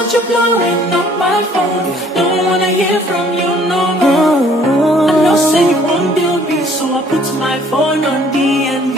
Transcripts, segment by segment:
want you blowing up my phone. Don't wanna hear from you no more. I know say you won't build me, so I put my phone on DND.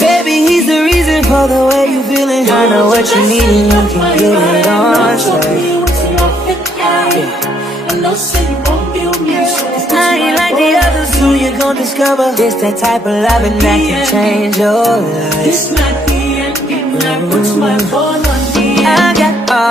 Baby, he's the reason for the way you feeling. I know what you need and you can get it on straight. I know say you won't build me, so I put my like the others who you gon' discover. It's that type of loving that can change your life. It's not DND, I put my phone on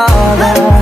father.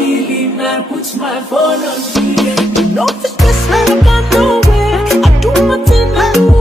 feeling I put my phone on here. You know, it's I got nowhere. I do my thing, I do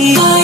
me.